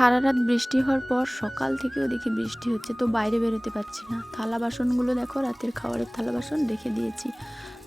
সারা রাত বৃষ্টি হওয়ার পর সকাল থেকেও দেখি বৃষ্টি হচ্ছে, তো বাইরে বেরোতে পারছি না। থালা বাসনগুলো দেখো, রাতের খাবারের থালা বাসন রেখে দিয়েছি,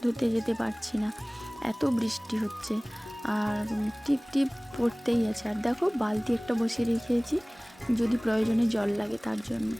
ধুতে যেতে পারছি না। এত বৃষ্টি হচ্ছে, আর টিপ টিপ পড়তেই আছে। আর দেখো, বালতি একটা বসিয়ে রেখেছি, যদি প্রয়োজনে জল লাগে তার জন্য।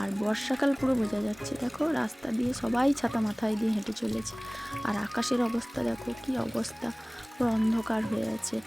আর বর্ষাকাল পুরো বোঝা যাচ্ছে, দেখো, রাস্তা দিয়ে সবাই ছাতা মাথায় দিয়ে হেঁটে চলেছে। আর আকাশের অবস্থা দেখো, কি অবস্থা। পুরো অন্ধকার হয়ে আছে।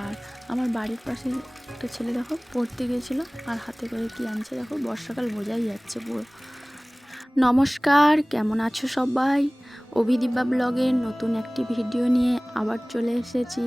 আর আমার বাড়ির পাশে একটা ছেলে দেখো, পড়তে গিয়েছিল, আর হাতে করে কি আনছে দেখো, বর্ষাকাল বোঝাই যাচ্ছে পুরো। নমস্কার, কেমন আছো সবাই? অভিদীপা ব্লগে নতুন একটি ভিডিও নিয়ে আবার চলে এসেছি।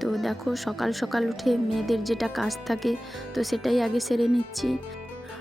তো দেখো, সকাল সকাল উঠে মেয়েদের যেটা কাজ থাকে, তো সেটাই আগে সেরে নিচ্ছি।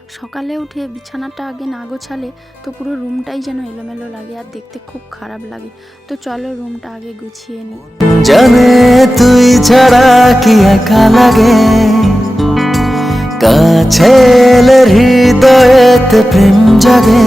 সকালে উঠে বিছানাটা আগে না গোছালে তো পুরো রুমটাই যেন এলোমেলো লাগে আর দেখতে খুব খারাপ লাগে। তো চলো রুমটা আগে গুছিয়ে নিই জানে তুই ছাড়া কি একা লাগে? কাছে হৃদয়েতে প্রেম জাগে।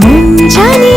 মন জানি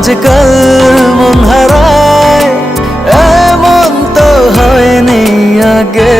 আজকাল মন হারায়, এমন তো হয়নি আগে।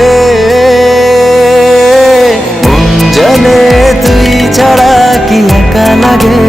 মন জানে তুই ছাড়া কি একা লাগে।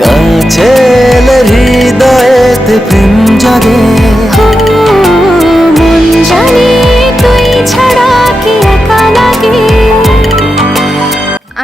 কাছে হৃদয়েতে প্রেম জাগে।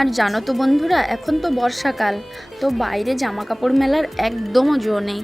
আর জানো তো বন্ধুরা, এখন তো বর্ষাকাল, তো বাইরে জামা কাপড় মেলার একদমও জো নেই।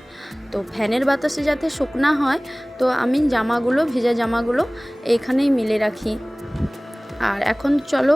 তো ফ্যানের বাতাসে যাতে শুকনা হয়, তো আমি জামাগুলো, ভেজা জামাগুলো এখানেই মেলে রাখি। আর এখন চলো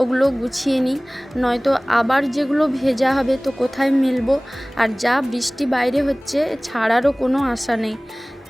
ওগুলো গুছিয়ে নিই, নয়তো আবার যেগুলো ভেজা হবে তো কোথায় মেলবো? আর যা বৃষ্টি বাইরে হচ্ছে, ছাড়ারও কোনো আশা নেই।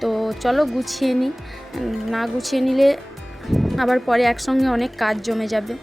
তো চলো গুছিয়ে নিই, না গুছিয়ে নিলে আবার পরে একসঙ্গে অনেক কাজ জমে যাবে।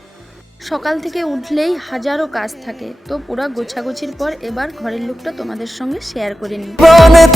সকাল থেকে উঠলেই হাজারো কাজ থাকে। তো পুরা গোছাগুছির পর এবার ঘরের লুকটা তোমাদের সঙ্গে শেয়ার করে নিই।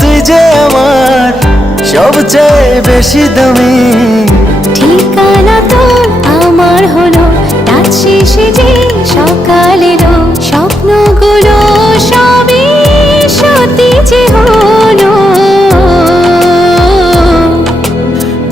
তুই যে আমার সবচেয়ে বেশি দামি। ঠিকানা তো আমার হলো রাত শেষে যে সকাল এলো। স্বপ্নগুলো সবই সত্যি যে হলো।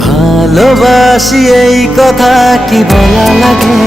ভালোবাসি এই কথা কি বলা লাগে?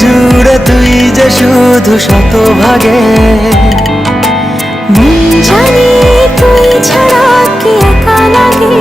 জুড়ে তুই যে শুধু শতভাগে। জানি তুই ছাড়া কি একা লাগে।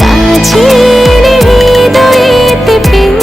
কাছে হৃদয়েতে প্রেম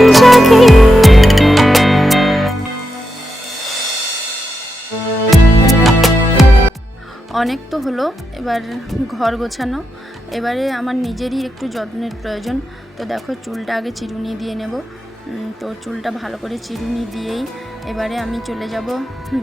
অনেক তো হলো এবার ঘর গোছানো। এবারে আমার নিজেরই একটু যত্নের প্রয়োজন। তো দেখো চুলটা আগে চিরুনি দিয়ে নেব। তো চুলটা ভালো করে চিরুনি দিয়েই এবারে আমি চলে যাব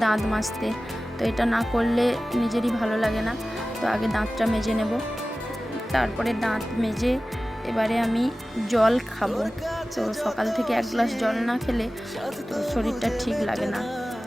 দাঁত মাজতে। তো এটা না করলে নিজেরই ভালো লাগে না। তো আগে দাঁতটা মেজে নেব। তারপরে দাঁত মেজে এবারে আমি জল খাব। তো সকাল থেকে এক গ্লাস জল না খেলে তো শরীরটা ঠিক লাগে না।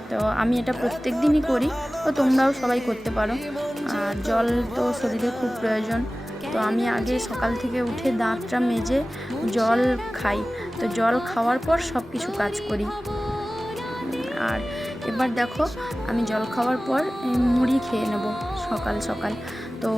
তো আমি এটা প্রত্যেক দিনই করি। তো তোমরাও সবাই করতে পারো। আর জল তো শরীরে খুব প্রয়োজন। তো আমি আগে সকাল থেকে উঠে দাঁতটা মেজে জল খাই। তো জল খাওয়ার পর সব কিছু কাজ করি। আর এবার দেখো, আমি জল খাওয়ার পর মুড়ি খেয়ে নেব সকাল সকাল। তো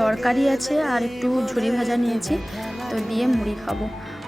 তরকারি আছে আর একটু ঝুড়ি ভাজা নিয়েছি, তো দিয়ে মুড়ি খাব।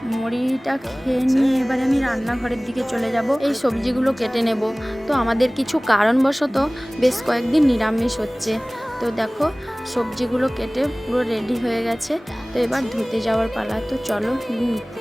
মুড়িটা খেয়ে নিয়ে এবারে আমি রান্নাঘরের দিকে চলে যাব। এই সবজিগুলো কেটে নেব। তো আমাদের কিছু কারণবশত বেশ কয়েকদিন নিরামিষ হচ্ছে। তো দেখো, সবজিগুলো কেটে পুরো রেডি হয়ে গেছে। তো এবার ধুতে যাওয়ার পালা। তো চলো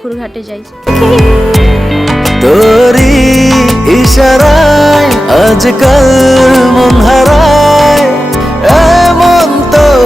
ঘুরঘাটে যাই। আজকাল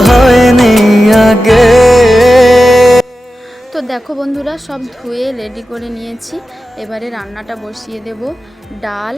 হয়নি আগে। দেখো বন্ধুরা, সব ধুয়ে রেডি করে নিয়েছি। এবারে রান্নাটা বসিয়ে দেব। ডাল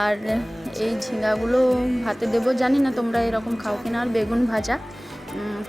আর এই ঝিঙ্গাগুলো ভাতে দেবো। জানি না তোমরা এরকম খাও কিনা, আর বেগুন ভাজা।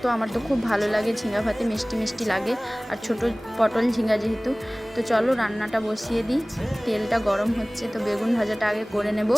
তো আমার তো খুব ভালো লাগে, ঝিঙ্গা ভাতে মিষ্টি মিষ্টি লাগে। আর ছোট পটল ঝিঙ্গা যেহেতু, তো চলো রান্নাটা বসিয়ে দিই। তেলটা গরম হচ্ছে, তো বেগুন ভাজাটা আগে করে নেব।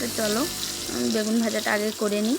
তো চলো বেগুন ভাজাটা আগে করে নিই।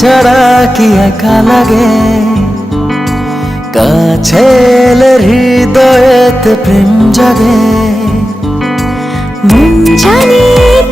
ছাড়া কি একা লাগে? কাছে এলে হৃদয়েতে প্রেম জাগে।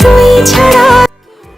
তুই ছাড়া।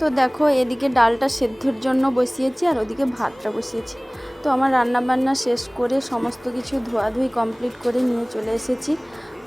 তো দেখো এদিকে ডালটা সেদ্ধর জন্য বসিয়েছি আর ওদিকে ভাতটা বসিয়েছি। তো আমার রান্না বান্না শেষ করে সমস্ত কিছু ধোয়াধুয়ি কমপ্লিট করে নিয়ে চলে এসেছি।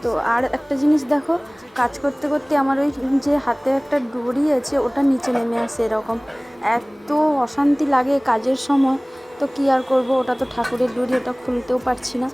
তো আর একটা জিনিস দেখো, কাজ করতে করতে আমার ওই যে হাতে একটা দড়ি আছে, ওটা নিচে নেমে আসে এরকম। এত অশান্তি লাগে কাজের সময়, তো কী আর করব? ওটা তো ঠাকুরের দড়ি, ওটা খুলতেও পারছি না।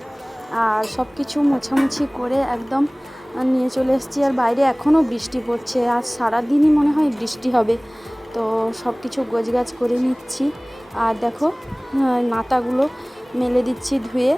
আর সব কিছু মোছামুছি করে একদম নিয়ে চলে এসেছি। আর বাইরে এখনও বৃষ্টি পড়ছে, আর সারাদিনই মনে হয় বৃষ্টি হবে। তো সব কিছু গোছগাছ করে নিচ্ছি। আর দেখো নাতাগুলো মেলে দিচ্ছি ধুয়ে।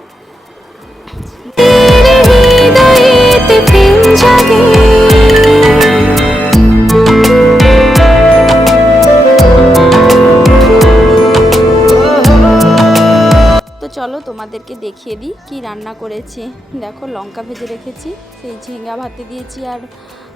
চলো তোমাদেরকে দেখিয়ে দিই কি রান্না করেছি। দেখো লঙ্কা ভেজে রেখেছি, সেই ঝিঙ্গা ভাতে দিয়েছি আর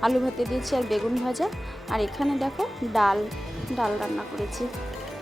আলু ভাতে দিয়েছি আর বেগুন ভাজা। আর এখানে দেখো ডাল ডাল রান্না করেছি।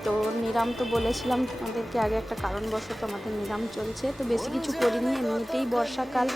তো নিরাম তো বলেছিলাম তোমাদেরকে, আগে একটা কারণবশত আমাদের নিরাম চলছে। তো বেশি কিছু করিনি, এমনিতেই বর্ষাকাল।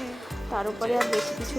তার উপরে আর বেশি কিছু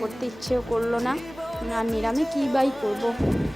করতে ইচ্ছেও করল না। আর নিরামে কী বাই করব?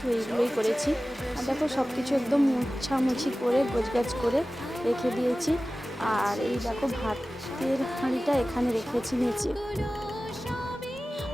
তো এইগুলোই করেছি। আর দেখো সব কিছু একদম মুছামুছি করে, গোছগাছ করে রেখে দিয়েছি। আর এই দেখো, ভাতের হাঁড়িটা এখানে রেখেছি নিচে।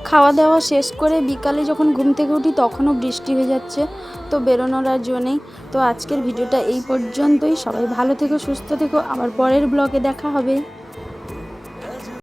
খাওয়া দাওয়া শেষ করে বিকালে যখন ঘুম থেকে উঠি, তখনও বৃষ্টি হয়ে যাচ্ছে। তো বেরোনোর আর জো নেই। তো আজকের ভিডিওটা এই পর্যন্তই। সবাই ভালো থেকো, সুস্থ থেকো। আবার পরের ব্লগে দেখা হবে।